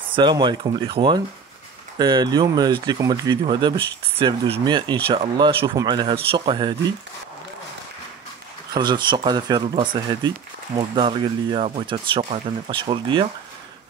السلام عليكم الإخوان. آه، اليوم جبت لكم هذا الفيديو هذا باش تستافدوا جميع إن شاء الله. شوفوا معنا هذه الشقة هذه خرجت الشقة هذا في هذه البلاصة هذه مول الدار قال لي بغيت هذه الشقة هذا ما يبقاش يخرج ليا.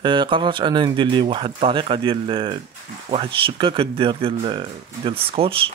آه، قررت أنني ندير ليه واحد الطريقة ديال واحد الشبكة كدير ديال ديال السكوتش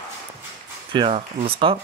فيها اللصقة.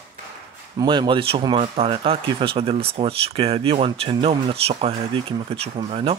المهم غادي تشوفوا معنا الطريقة كيفاش غادي نلصقوا هاد الشبكة هذه ونتهناو من هاد الشقة هذه كما كتشوفوا معنا.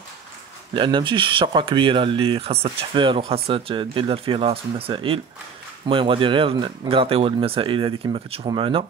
لأن ماشي شقة كبيرة اللي خاصها تحفير وخاصها دير لها les filasses والمسائل. المهم غادي غير نـ gratter يو هاد المسائل هذه كما كتشوفوا معنا.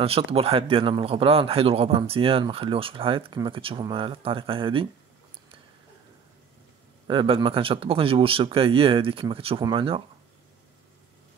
نشطبوا الحيط ديالنا من الغبرة نحيدوا الغبرة مزيان ما نخليوهش في الحيط كما كتشوفوا معنا على الطريقة هذه آه، بعد ما كنشطبوا كنجيبوا الشبكة هي هذه كما كتشوفوا معنا.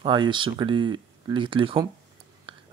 ها هي الشبكة اللي اللي قلت لكم.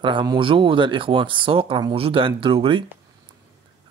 راه موجودة الإخوان في السوق راه موجودة عند الدروغري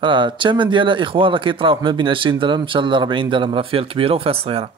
راه الثمن ديالها إخوان راه كيتراوح ما بين 20 درهم حتى ل 40 درهم راه فيها الكبيرة وفيها الصغيرة.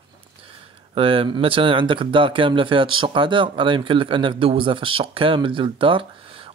مثلا عندك الدار كاملة فيها هاد الشق هذا راه يمكن لك أنك دوزها في الشق كامل ديال الدار.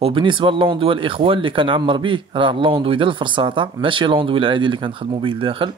وبالنسبة لل enduit الإخوان اللي كنعمر به راه ال l'enduit ديال ال façade ماشي ال l'enduit العادي اللي كنخدموا به لداخل.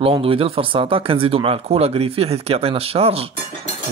l'enduit ديال ال façade كنزيدو مع ال colle à griffer حيت كيعطينا ال charge.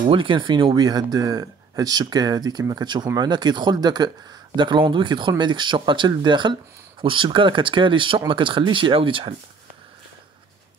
هو اللي كن finir يو به هاد هاد الشبكة هادي كما كتشوفوا معنا. كيدخل داك داك لوندوي كيدخل مع ديك الشقه حتى للداخل. والشبكة راه كتكالي الشق ما كتخليش يعاود يتحل.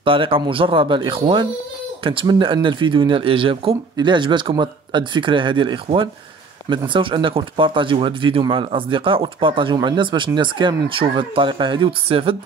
طريقة مجربة الإخوان. كنتمنى أن الفيديو ينال إعجابكم. إلا عجبتكم هاد الفكرة هذه الإخوان ما تنساوش أنكم تبارطاجيو هذا الفيديو مع الأصدقاء وتبارطاجيو مع الناس باش الناس كامل تشوف هذه الطريقة هذه وتستافد.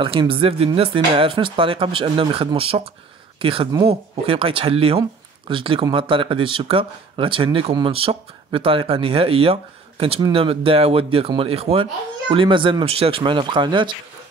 راه كاين بزاف ديال الناس اللي ما عارفينش الطريقة باش أنهم يخدموا الشق كيخدموه وكيبقى يتحل ليهم. جبت لكم هاد الطريقة ديال الشبكة. غتهنيكم من الشق بطريقة نهائية. كنتمنى الدعوات ديالكم الاخوان واللي مازال ما مشتركش معنا في القناة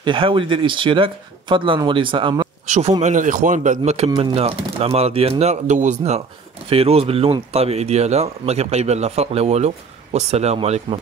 يحاول يدير اشتراك. فضلا وليس امرا. شوفوا معنا الإخوان بعد ما كملنا العمارة ديالنا دوزنا فيروز باللون الطبيعي ديالها ما كيبقى يبان لا فرق لا والو. والسلام عليكم.